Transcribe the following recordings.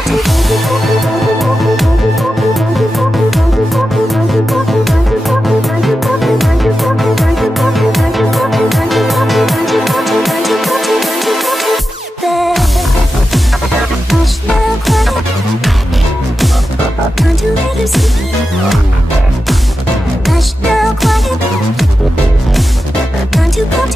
Thank you.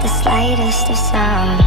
the slightest of sounds.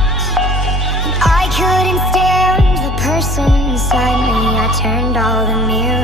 I couldn't stand the person inside me. I turned all the mirrors